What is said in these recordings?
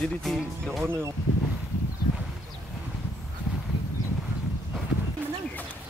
JDT, the owner.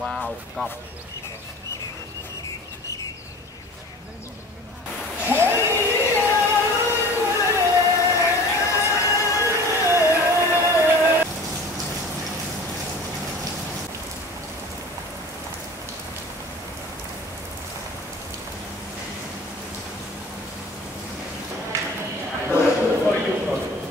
Wow,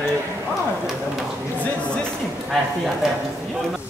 Ah, 15. Ah, sim, até.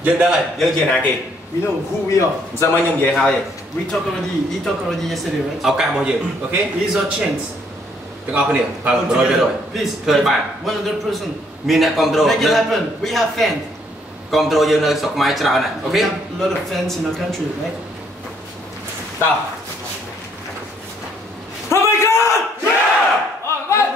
cọc Dân đời, dân chuyện nào kì We know who we are. Sao mấy nhung về hai vậy We talked already. He talked already yesterday, right? ឱកាសរបស់យើងអូខេ Here's our chance. ទាំងអស់គ្នាបើ Come 100%រយ together. Please. ធ្វើឲ្យបាន 100%. មានអ្នកគ្រប់គ្រង Make it happen. We have fans. គ្រប់គ្រងយើងនៅស្រុកខ្មែរច្រើនណាស់អូ We ខេ have a lot of fans in our country, right? តោះ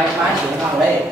hai ba xuống thằng đây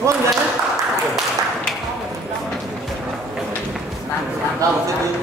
Vâng, dạ. Đang, đang đâu, cứ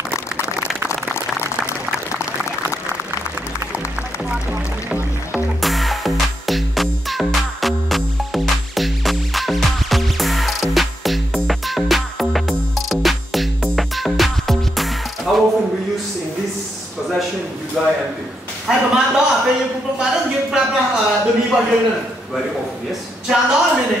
ហើយប្រហែលដងពេលយើងពុកពុកបានយើងប្រើប្រាស់ដឺមីរបស់យើងនឹង Very often, yes. ច្រើនដងមែនទេ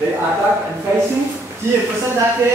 They attack and facing. ជាប្រសិនថាគេ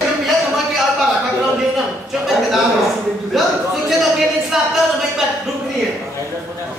ខ្ញុំនិយាយដើម្បីគេឲ្យបាត់អាកាក្រុមយើងហ្នឹងចុះបិទកណ្ដាលហ្នឹងសុខចិត្តឲ្យគេលេងស្លាប់ទៅដើម្បីបិទរួមគ្នា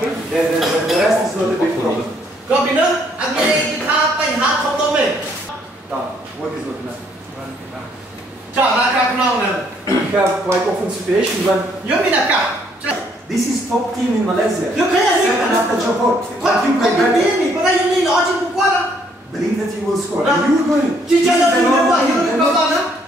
Okay. The, the, the, the rest is not a big problem. ក៏ពីនោះអត់មានគេថាបញ្ហាធំធំទេ Now, what is not enough? ចុះអាកាក្នុងហ្នឹង We have quite often situation when យើងមានអាកាសចា this is top team in Malaysia. You can't Second after Johor. You can bet. You Believe that you will score. Nah. You going. The normal team. They know,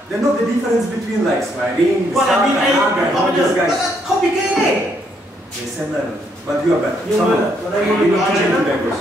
they know the difference between like swearing, well, I mean, and these guys. Complicated. The same level. But you are better. You are better. You need to change the.